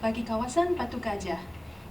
bagi kawasan Batu Gajah.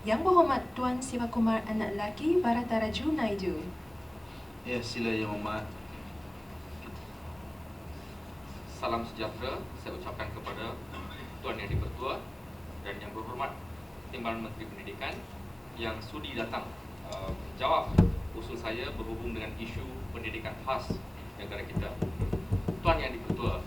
Yang berhormat Tuan Sivakumar Anak Lelaki Barataraju Naidu. Ya, sila Yang Mohd. Salam sejahtera saya ucapkan kepada Tuan Yang Dipertua dan Yang Berhormat Timbalan Menteri Pendidikan yang sudi datang uh, jawab usul saya berhubung dengan isu pendidikan khas negara kita. Tuan Yang Dipertua,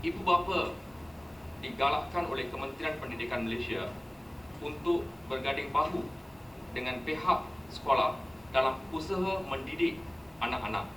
ibu bapa digalakkan oleh Kementerian Pendidikan Malaysia untuk berganding bahu dengan pihak sekolah dalam usaha mendidik anak-anak.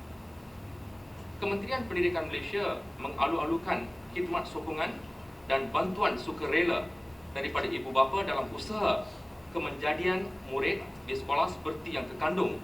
Kementerian Pendidikan Malaysia mengalu-alukan khidmat sokongan dan bantuan sukarela daripada ibu bapa dalam usaha kemenjadian murid di sekolah seperti yang terkandung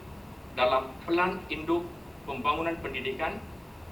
dalam Pelan Induk Pembangunan Pendidikan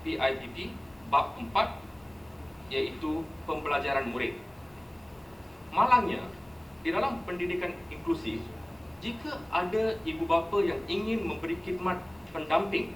PIPP bab 4 iaitu pembelajaran murid. Malangnya, di dalam pendidikan inklusif, jika ada ibu bapa yang ingin memberi khidmat pendamping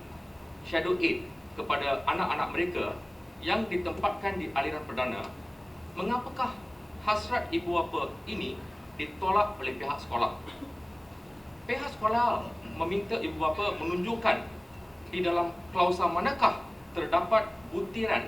shadow aid kepada anak-anak mereka yang ditempatkan di aliran perdana, mengapakah hasrat ibu bapa ini ditolak oleh pihak sekolah? Pihak sekolah meminta ibu bapa menunjukkan di dalam klausa manakah terdapat butiran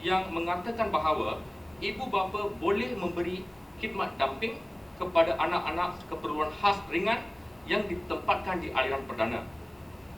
yang mengatakan bahawa ibu bapa boleh memberi khidmat damping kepada anak-anak keperluan khas ringan yang ditempatkan di aliran perdana.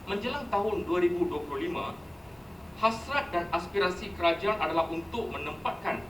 Menjelang tahun 2025, hasrat dan aspirasi kerajaan adalah untuk menempatkan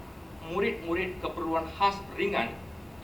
murid-murid keperluan khas ringan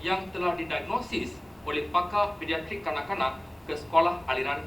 yang telah didiagnosis oleh pakar pediatrik kanak-kanak ke sekolah aliran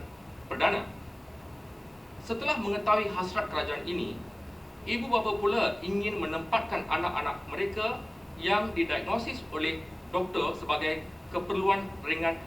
perdana. Setelah mengetahui hasrat kerajaan ini, ibu bapa pula ingin menempatkan anak-anak mereka yang didiagnosis oleh doktor sebagai keperluan ringan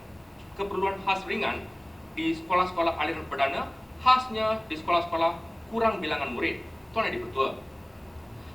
keperluan khas ringan di sekolah-sekolah aliran perdana khasnya di sekolah-sekolah kurang bilangan murid tuan yang dipertua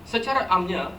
secara amnya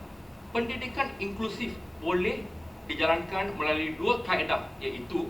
pendidikan inklusif boleh dijalankan melalui dua kaedah iaitu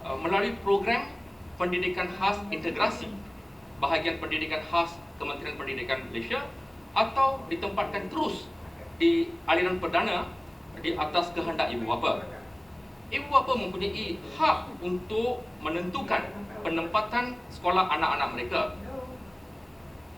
uh, melalui program pendidikan khas integrasi bahagian pendidikan khas Kementerian Pendidikan Malaysia atau ditempatkan terus di aliran perdana di atas kehendak ibu bapa. Ibu bapa mempunyai hak untuk menentukan penempatan sekolah anak-anak mereka.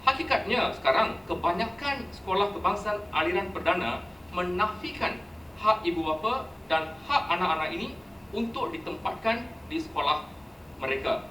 Hakikatnya sekarang kebanyakan sekolah kebangsaan aliran perdana menafikan hak ibu bapa dan hak anak-anak ini untuk ditempatkan di sekolah mereka.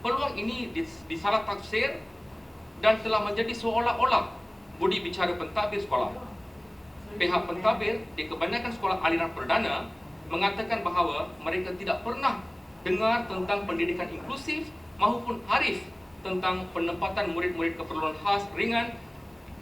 Peluang ini disalah tafsir dan telah menjadi seolah-olah budi bicara pentadbir sekolah. Pihak pentadbir di kebanyakan sekolah aliran perdana mengatakan bahawa mereka tidak pernah dengar tentang pendidikan inklusif maupun arif tentang penempatan murid-murid keperluan khas ringan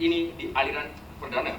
ini di aliran perdana.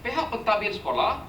Pihak pentadbir sekolah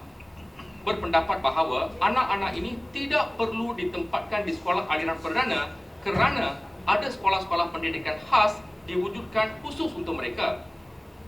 berpendapat bahawa anak-anak ini tidak perlu ditempatkan di sekolah aliran perdana kerana ada sekolah-sekolah pendidikan khas diwujudkan khusus untuk mereka.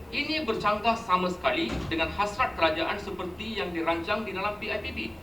Ini bercanggah sama sekali dengan hasrat kerajaan seperti yang dirancang di dalam PIPP.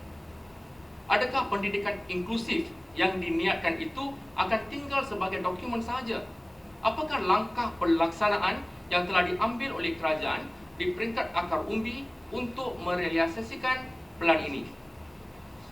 Adakah pendidikan inklusif yang diniatkan itu akan tinggal sebagai dokumen sahaja? Apakah langkah pelaksanaan yang telah diambil oleh kerajaan di peringkat akar umbi untuk merealisasikan pelan ini?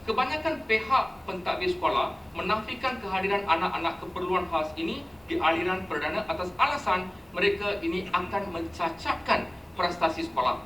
Kebanyakan pihak pentadbir sekolah menafikan kehadiran anak-anak keperluan khas ini di aliran perdana atas alasan mereka ini akan mencacapkan prestasi sekolah.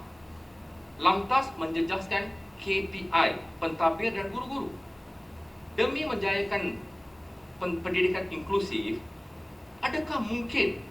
Lantas menjejaskan KPI pentadbir dan guru-guru. Demi menjayakan pendidikan inklusif, adakah mungkin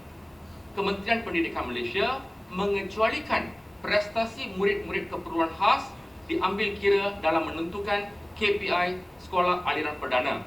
Kementerian Pendidikan Malaysia mengecualikan prestasi murid-murid keperluan khas diambil kira dalam menentukan KPI sekolah aliran perdana.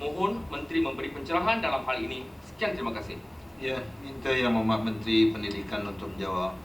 Mohon Menteri memberi pencerahan dalam hal ini. Sekian terima kasih. Ya, minta Yang Mohd Menteri Pendidikan untuk menjawab.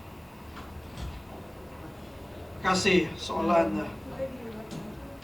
Terima kasih soalan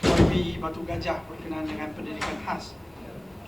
YB Batu Gajah berkenaan dengan pendidikan khas.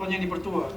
Tuan Yang Dipertua,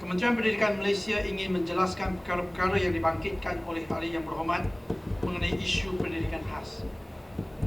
Kementerian Pendidikan Malaysia ingin menjelaskan perkara-perkara yang dibangkitkan oleh ahli yang berhormat mengenai isu pendidikan khas.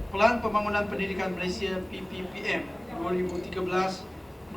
Pelan Pembangunan Pendidikan Malaysia PPPM 2013-2025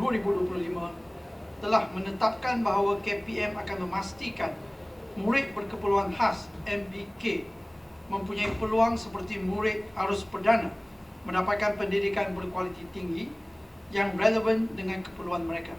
telah menetapkan bahawa KPM akan memastikan murid berkeperluan khas MBK mempunyai peluang seperti murid arus perdana mendapatkan pendidikan berkualiti tinggi yang relevan dengan keperluan mereka.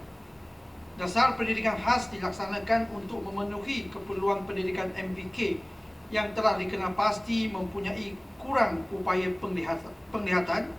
Dasar pendidikan khas dilaksanakan untuk memenuhi keperluan pendidikan MPK yang telah dikenal pasti mempunyai kurang upaya penglihatan, penglihatan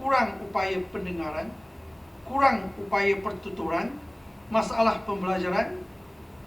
kurang upaya pendengaran, kurang upaya pertuturan, masalah pembelajaran,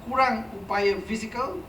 kurang upaya fizikal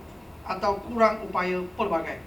atau kurang upaya pelbagai.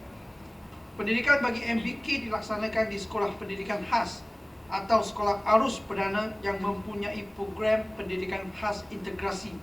Pendidikan bagi MPK dilaksanakan di sekolah pendidikan khas atau sekolah arus perdana yang mempunyai program pendidikan khas integrasi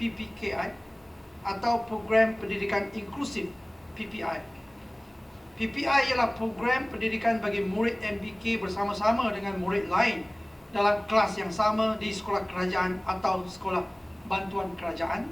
PPKI atau program pendidikan inklusif PPI. PPI ialah program pendidikan bagi murid MPK bersama-sama dengan murid lain dalam kelas yang sama di sekolah kerajaan atau sekolah bantuan kerajaan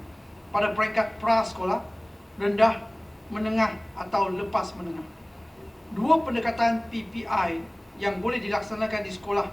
pada peringkat pra-sekolah, rendah, menengah atau lepas menengah. Dua pendekatan PPI yang boleh dilaksanakan di sekolah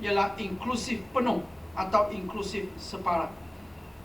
ialah inklusif penuh atau inklusif separa.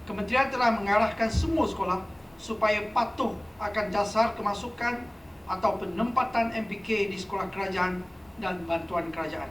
Kementerian telah mengarahkan semua sekolah supaya patuh akan dasar kemasukan atau penempatan MPK di sekolah kerajaan dan bantuan kerajaan.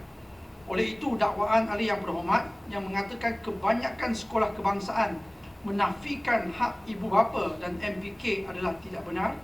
Oleh itu, dakwaan ahli yang berhormat yang mengatakan kebanyakan sekolah kebangsaan menafikan hak ibu bapa dan MPK adalah tidak benar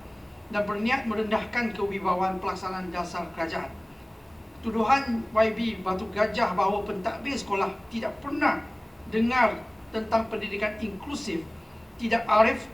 dan berniat merendahkan kewibawaan pelaksanaan dasar kerajaan. Tuduhan YB Batu Gajah bahawa pentadbir sekolah tidak pernah dengar tentang pendidikan inklusif, tidak arif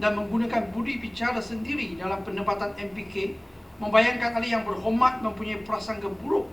dan menggunakan budi bicara sendiri dalam penempatan MPK membayangkan ahli yang berhormat mempunyai prasangka buruk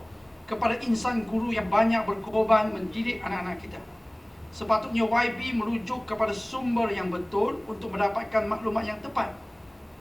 kepada insan guru yang banyak berkorban mendidik anak-anak kita. Sepatutnya YB merujuk kepada sumber yang betul untuk mendapatkan maklumat yang tepat.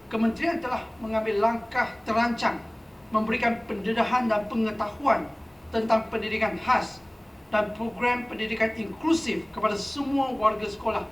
Kementerian telah mengambil langkah terancang memberikan pendedahan dan pengetahuan tentang pendidikan khas dan program pendidikan inklusif kepada semua warga sekolah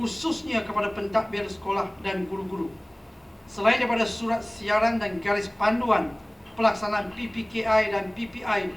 khususnya kepada pentadbir sekolah dan guru-guru. Selain daripada surat siaran dan garis panduan pelaksanaan PPKI dan PPI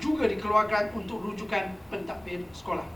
juga dikeluarkan untuk rujukan pentadbir sekolah.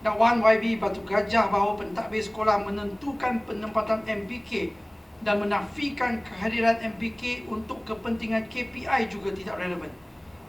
Dakwaan YB Batu Gajah bahawa pentadbir sekolah menentukan penempatan MPK dan menafikan kehadiran MPK untuk kepentingan KPI juga tidak relevan.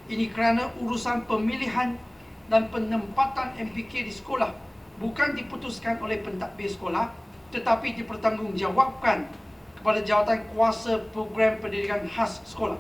Ini kerana urusan pemilihan dan penempatan MPK di sekolah bukan diputuskan oleh pentadbir sekolah tetapi dipertanggungjawabkan kepada jawatan kuasa program pendidikan khas sekolah.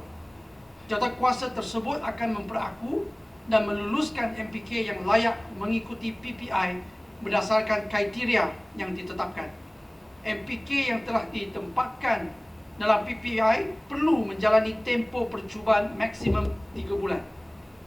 Jawatan kuasa tersebut akan memperaku dan meluluskan MPK yang layak mengikuti PPI berdasarkan kriteria yang ditetapkan. MPK yang telah ditempatkan dalam PPI perlu menjalani tempoh percubaan maksimum 3 bulan.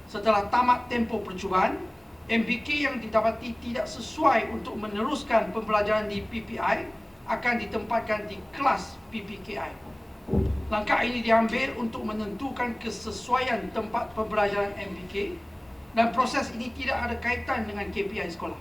Setelah tamat tempoh percubaan, MPK yang didapati tidak sesuai untuk meneruskan pembelajaran di PPI akan ditempatkan di kelas PPKI. Langkah ini diambil untuk menentukan kesesuaian tempat pembelajaran MPK dan proses ini tidak ada kaitan dengan KPI sekolah.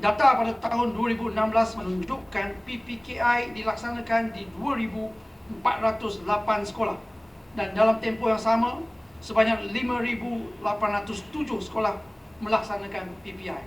Data pada tahun 2016 menunjukkan PPKI dilaksanakan di 2,408 sekolah dan dalam tempoh yang sama sebanyak 5,807 sekolah melaksanakan PPI.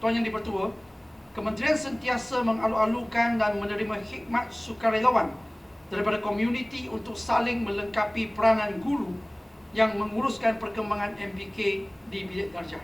Tuan Yang Dipertua, Kementerian sentiasa mengalu-alukan dan menerima hikmat sukarelawan daripada komuniti untuk saling melengkapi peranan guru yang menguruskan perkembangan MPK di bilik darjah.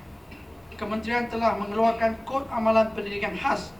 Kementerian telah mengeluarkan Kod Amalan Pendidikan Khas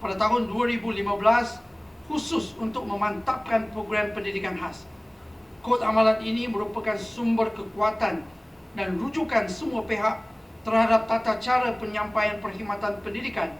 pada tahun 2015 khusus untuk memantapkan program pendidikan khas. Kod amalan ini merupakan sumber kekuatan dan rujukan semua pihak terhadap tata cara penyampaian perkhidmatan pendidikan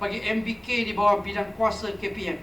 bagi MBK di bawah bidang kuasa KPM.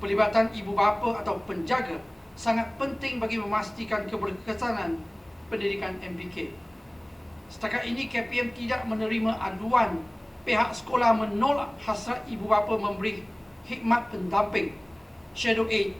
Pelibatan ibu bapa atau penjaga sangat penting bagi memastikan keberkesanan pendidikan MBK. Setakat ini KPM tidak menerima aduan pihak sekolah menolak hasrat ibu bapa memberi khidmat pendamping shadow aid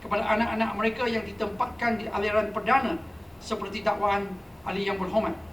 kepada anak-anak mereka yang ditempatkan di aliran perdana seperti dakwaan ahli yang berhormat.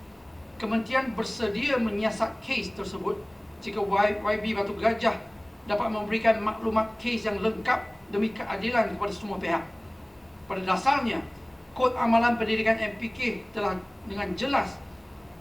Kementerian bersedia menyiasat kes tersebut jika YB Batu Gajah dapat memberikan maklumat kes yang lengkap demi keadilan kepada semua pihak. Pada dasarnya, Kod Amalan Pendidikan MPK telah dengan jelas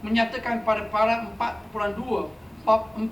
menyatakan pada para 4.2 bab 4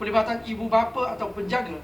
pelibatan ibu bapa atau penjaga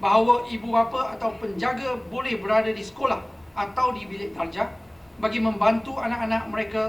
bahawa ibu bapa atau penjaga boleh berada di sekolah atau di bilik darjah bagi membantu anak-anak mereka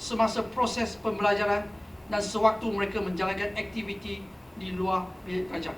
semasa proses pembelajaran dan sewaktu mereka menjalankan aktiviti di luar bilik belajar.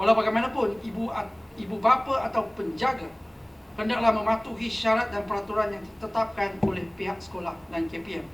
Walau bagaimanapun, ibu ibu bapa atau penjaga hendaklah mematuhi syarat dan peraturan yang ditetapkan oleh pihak sekolah dan KPM.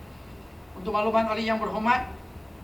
Untuk makluman ahli yang berhormat,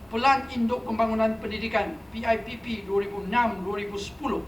Pelan Induk Pembangunan Pendidikan PIPP 2006-2010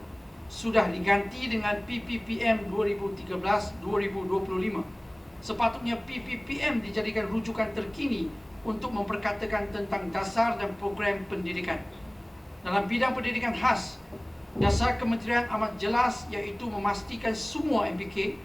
sudah diganti dengan PPPM 2013-2025. Sepatutnya PPPM dijadikan rujukan terkini untuk memperkatakan tentang dasar dan program pendidikan. Dalam bidang pendidikan khas, dasar kementerian amat jelas iaitu memastikan semua MPK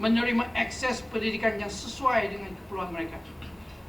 menerima akses pendidikan yang sesuai dengan keperluan mereka.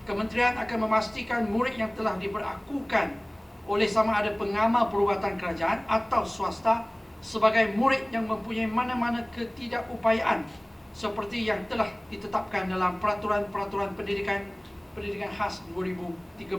Kementerian akan memastikan murid yang telah diberakukan oleh sama ada pengamal perubatan kerajaan atau swasta sebagai murid yang mempunyai mana-mana ketidakupayaan seperti yang telah ditetapkan dalam peraturan-peraturan pendidikan pendidikan khas 2013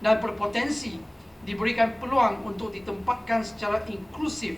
dan berpotensi diberikan peluang untuk ditempatkan secara inklusif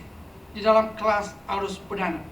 di dalam kelas arus perdana.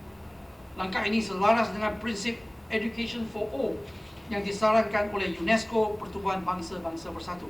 Langkah ini selaras dengan prinsip education for all yang disarankan oleh UNESCO Pertubuhan Bangsa-Bangsa Bersatu.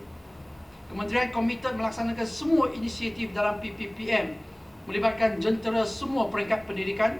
Kementerian komited melaksanakan semua inisiatif dalam PPPM melibatkan jentera semua peringkat pendidikan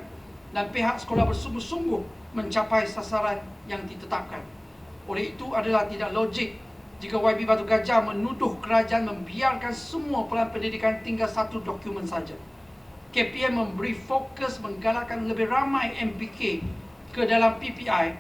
dan pihak sekolah bersungguh-sungguh mencapai sasaran yang ditetapkan. Oleh itu adalah tidak logik jika YB Batu Gajah menuduh kerajaan membiarkan semua pelan pendidikan tinggal satu dokumen saja. KPM memberi fokus menggalakkan lebih ramai MPK ke dalam PPI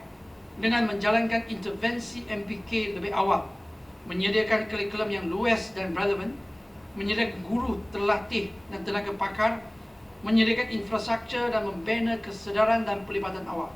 dengan menjalankan intervensi MPK lebih awal, menyediakan kurikulum yang luas dan relevan, menyediakan guru terlatih dan tenaga pakar, menyediakan infrastruktur dan membina kesedaran dan pelibatan awal.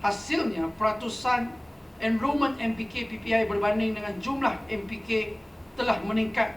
Hasilnya, peratusan enrollment MPK PPI berbanding dengan jumlah MPK telah meningkat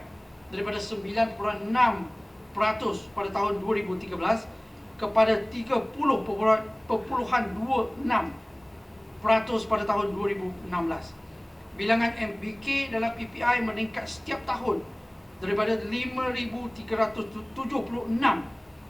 daripada 9.6% pada tahun 2013 kepada 30.26% pada tahun 2016. Bilangan MBK dalam PPI meningkat setiap tahun daripada 5,376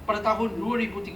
pada tahun 2013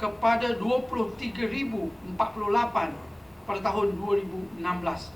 kepada 23,048 pada tahun 2016.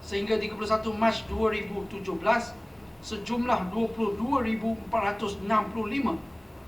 Sehingga 31 Mac 2017, sejumlah 22,465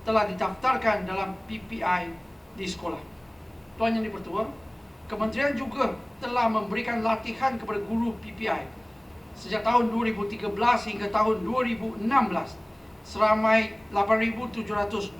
telah didaftarkan dalam PPI di sekolah. Tuan Yang Dipertua, Kementerian juga telah memberikan latihan kepada guru PPI sejak tahun 2013 hingga tahun 2016 seramai 8722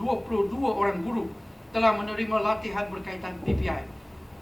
orang guru telah menerima latihan berkaitan PPI.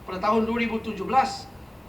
Pada tahun 2017,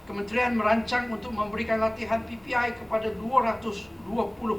Kementerian merancang untuk memberikan latihan PPI kepada 220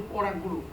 orang guru.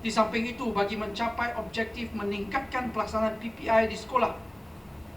Di samping itu, bagi mencapai objektif meningkatkan pelaksanaan PPI di sekolah,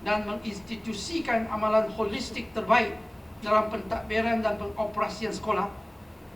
dan menginstitusikan amalan holistik terbaik dalam pentadbiran dan pengoperasian sekolah,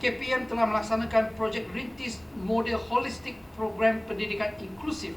KPM telah melaksanakan projek rintis model holistik program pendidikan inklusif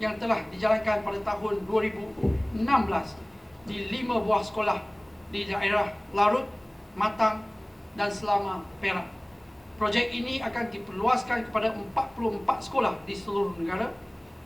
yang telah dijalankan pada tahun 2016 di lima buah sekolah di daerah Larut, Matang dan Selama Perak. Projek ini akan diperluaskan kepada 44 sekolah di seluruh negara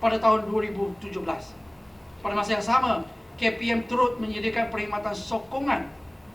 pada tahun 2017. Pada masa yang sama, KPM turut menyediakan perkhidmatan sokongan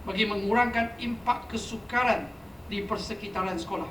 bagi mengurangkan impak kesukaran di persekitaran sekolah.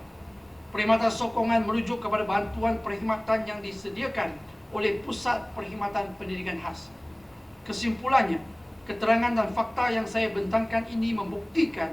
Perkhidmatan sokongan merujuk kepada bantuan perkhidmatan yang disediakan oleh Pusat Perkhidmatan Pendidikan Khas. Kesimpulannya, keterangan dan fakta yang saya bentangkan ini membuktikan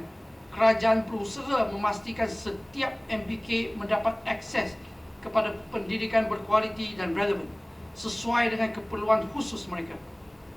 kerajaan berusaha memastikan setiap MBK mendapat akses kepada pendidikan berkualiti dan relevan sesuai dengan keperluan khusus mereka.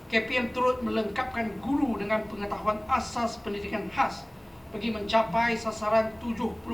KPM turut melengkapkan guru dengan pengetahuan asas pendidikan khas bagi mencapai sasaran 75%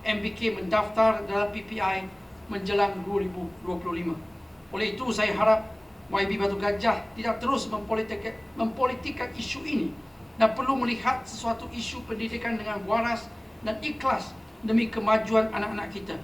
MBK mendaftar dalam PPI menjelang 2025. Oleh itu, saya harap YB Batu Gajah tidak terus mempolitikkan, mempolitikkan isu ini dan perlu melihat sesuatu isu pendidikan dengan waras dan ikhlas demi kemajuan anak-anak kita.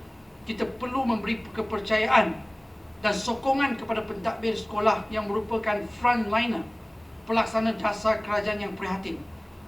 Kita perlu memberi kepercayaan dan sokongan kepada pentadbir sekolah yang merupakan frontliner pelaksana dasar kerajaan yang prihatin.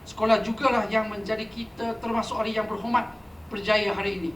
Sekolah jugalah yang menjadi kita termasuk hari yang berhormat berjaya hari ini.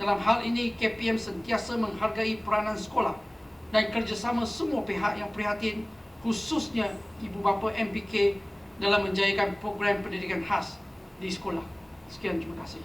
Dalam hal ini, KPM sentiasa menghargai peranan sekolah dan kerjasama semua pihak yang prihatin khususnya ibu bapa MPK dalam menjayakan program pendidikan khas di sekolah. Sekian, terima kasih.